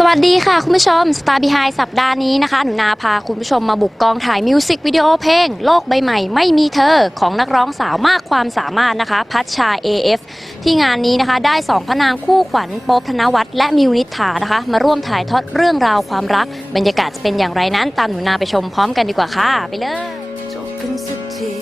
สวัสดีค่ะ คุณผู้ชม Star Behind สัปดาห์นี้นะคะ หนูนาพาคุณผู้ชมมาบุกกองถ่ายมิวสิกวิดีโอเพลง โลกใบใหม่ไม่มีเธอของนักร้องสาวมากความสามารถนะคะ พัชชา AF ที่งานนี้นะคะ ได้สองพระนางคู่ขวัญโป๊บธนวัฒน์และมิวนิษฐานะคะ มาร่วมถ่ายทอดเรื่องราวความรัก บรรยากาศจะเป็นอย่างไรนั้น ตามหนูนาไปชมพร้อมกันดีกว่าค่ะ ไปเลยจบกันสักที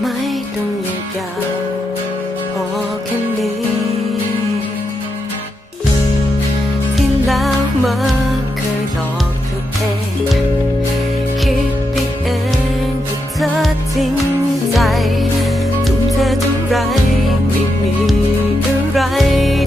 ไม่ต้องยาว ใจทุ่มเทเท่าไรไม่มีอะไร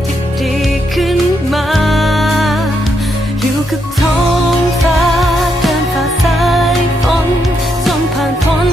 ที่ดีขึ้นมา อยู่กับท้องฟ้าเดินฝ่าสายฝนจนผ่านพ้น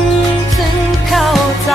ถึงเข้าใจ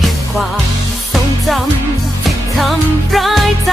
เก็บความทรงจำที่ทำร้ายใจ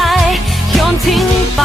โยนทิ้งไป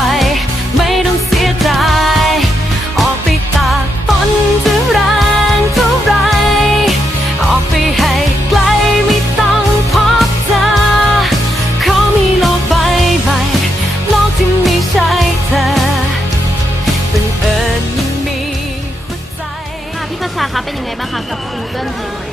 ค่ะพี่พัชชาคะเป็นยังไงบ้างคะกับซิงเกิลเพลงใหม่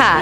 ค่ะ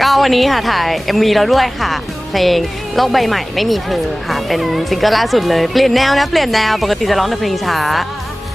ก็วันนี้ค่ะถ่าย MV แล้วด้วยค่ะ เพลงโลกใบใหม่ไม่มีเธอค่ะ เป็นซิงเกิลล่าสุดเลย เปลี่ยนแนวนะเปลี่ยนแนวปกติจะร้องแต่เพลงช้า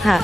ค่ะ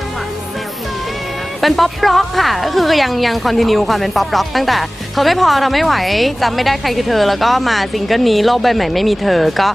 จังหวะของแนวเพลงนี้เป็นยังไงบ้างเป็นป๊อปร็อกค่ะก็คือยังยังคอนติเนียความเป็นป๊อปร็อกตั้งแต่ทนไม่พอทำไม่ไหวจำไม่ได้ใครคือเธอ แล้วก็มาซิงเกิลนี้โลกใบใหม่ไม่มีเธอ ก็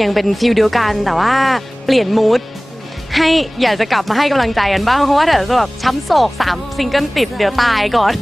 ยังเป็นฟิลเดียวกันแต่ว่าเปลี่ยนมูด ให้อยากจะกลับมาให้กำลังใจกันบ้าง เพราะว่าเดี๋ยวจะแบบช้ำโศกสามซิงเกิลติดเดี๋ยวตายก่อน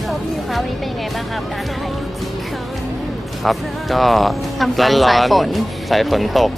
โซมิวคะวันนี้เป็นยังไงบ้างครับการถ่ายครับก็ทำกลางร้อนสายฝน สายฝนตก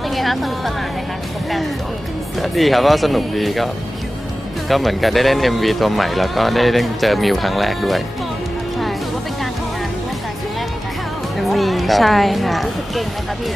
เป็นไงคะสนุกสนานไหมคะกับการก็ดีครับว่าสนุกดีก็ ก็เหมือนกับได้เล่น MV ตัวใหม่ แล้วก็ได้เล่นเจอมิวครั้งแรกด้วย MV ครับ ใช่ค่ะ รู้สึกเก่งไหมคะพี่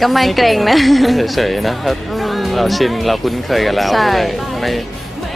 ก็ไม่เกรงนะ เฉยๆนะถ้าเราชินเราคุ้นเคยกันแล้วใช่ ก็เลยไม่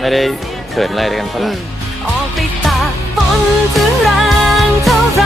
ไม่ได้เขินอะไรกันเท่าไหร่ ออกไปตากฝนจะแรงเท่าไร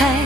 อ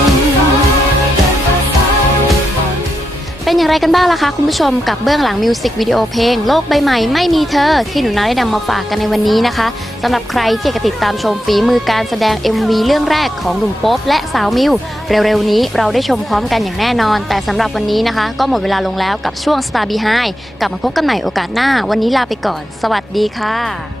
กันบ้างล่ะคะคุณผู้ชมกับเบื้องหลังมิวสิกวิดีโอเพลง โลกใบใหม่ไม่มีเธอ ที่หนูนาได้นำมาฝากกันในวันนี้นะคะสำหรับใครที่อยากจะติดตามชมฝีมือการแสดง MV เรื่องแรกของหนุ่มโป๊ปและสาวมิว เร็วๆนี้เราได้ชมพร้อมกันอย่างแน่นอน แต่สำหรับวันนี้นะคะ ก็หมดเวลาลงแล้วกับช่วง Star Behind กลับมาพบกันใหม่โอกาสหน้า วันนี้ลาไปก่อน สวัสดีค่ะ